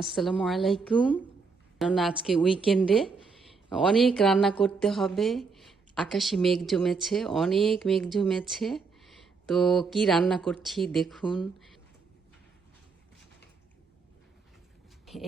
আসসালামু আলাইকুম। কারণ আজকে উইকেন্ডে অনেক রান্না করতে হবে। আকাশে মেঘ জমেছে, অনেক মেঘ জমেছে। তো কি রান্না করছি দেখুন।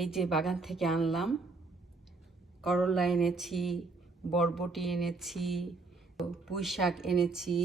এই যে বাগান থেকে আনলাম। করলা এনেছি, বরবটি এনেছি পুঁই শাক এনেছি,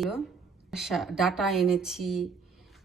ডাটা এনেছি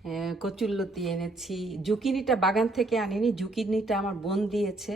আহ, কচুরলতি এনেছি। জুকিনিটা বাগান থেকে আনিনি। জুকিনিটা আমার বোন দিয়েছে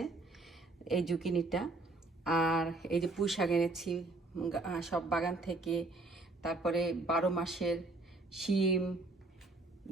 এই জুকিনিটা। আর এই যে পুঁই শাক এনেছি সব বাগান থেকে। তারপরে বারো মাসের শিম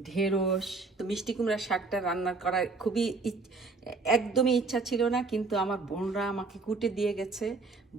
ঢেঁড়স। তো মিষ্টি কুমড়ার শাকটা রান্না করার খুবই একদমই ইচ্ছা ছিল না কিন্তু আমার বোনরা আমাকে কুটে দিয়ে গেছে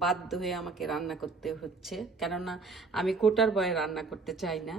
বাধ্য হয়ে আমাকে রান্না করতে হচ্ছে। কেননা আমি কোটার বয়ে রান্না করতে চাই না।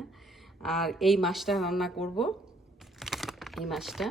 আর এই মাছটা রান্না করব। এই মাছটা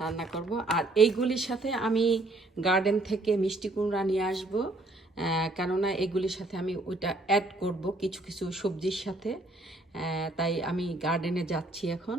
রান্না করব। আর এইগুলির সাথে আমি গার্ডেন থেকে মিষ্টি কুমড়া নিয়ে আসব। কেননা এগুলির সাথে আমি ওইটা অ্যাড করব কিছু কিছু সবজির সাথে। তাই আমি গার্ডেনে যাচ্ছি এখন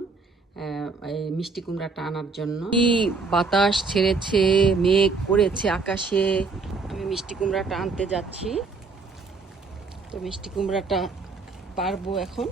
এই মিষ্টি কুমড়াটা আনার জন্য। কি বাতাস ছেড়েছে, মেঘ করেছে আকাশে। আমি মিষ্টি কুমড়াটা আনতে যাচ্ছি। তো মিষ্টি কুমড়াটা পারব এখন।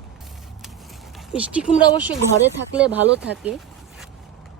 মিষ্টি কুমড়া অবশ্য ঘরে থাকলে ভালো থাকে।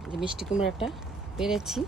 যে মিষ্টি কুমড়াটা পেরেছি।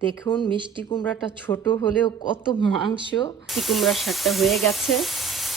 দেখুন, মিষ্টি কুমড়াটা ছোট হলেও কত মাংস। মিষ্টি কুমড়ার শাকটা হয়ে গেছে।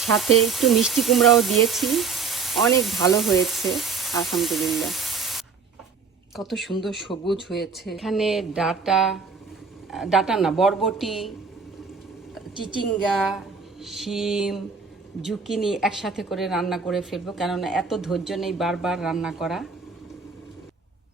সাথে একটু মিষ্টি কুমড়াও দিয়েছি। অনেক ভালো হয়েছে, আলহামদুলিল্লাহ। কত সুন্দর সবুজ হয়েছে। এখানে ডাটা ডাটা না, বরবটি, চিচিঙ্গা, শিম জুকিনি একসাথে করে রান্না করে ফেলব, কেননা এত ধৈর্য নেই বারবার রান্না করা।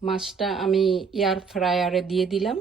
মাছটা আমি এয়ার ফ্রায়ারে দিয়ে দিলাম।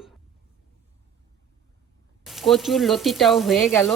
কচুর লতিটাও হয়ে গেল।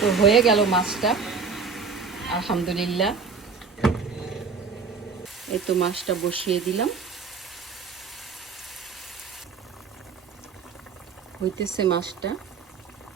তো হয়ে গেল মাছটা। আলহামদুলিল্লাহ। এই তো মাছটা বসিয়ে দিলাম। হইতেছে মাছটা।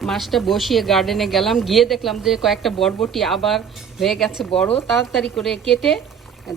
মাছটা বসিয়ে গার্ডেনে গেলাম, গিয়ে দেখলাম যে কয়েকটা বরবটি আবার হয়ে গেছে বড়, তাড়াতাড়ি করে কেটে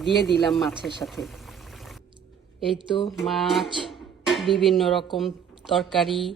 দিয়ে দিলাম মাছের সাথে। এই তো মাছ, বিভিন্ন রকম তরকারি,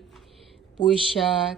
পুঁই শাক,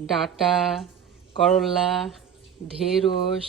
ডাটা, করলা, ঢেঁড়স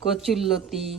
কচুল্লতি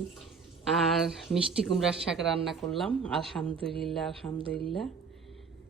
আর মিষ্টি কুমড়ার শাক রান্না করলাম। আলহামদুলিল্লাহ আলহামদুলিল্লাহ।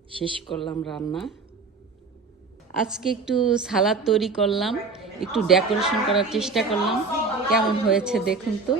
শেষ করলাম রান্না। আজকে একটু সালাদ তৈরি করলাম একটু ডেকোরেশন করার চেষ্টা করলাম। কেমন হয়েছে দেখুন তো।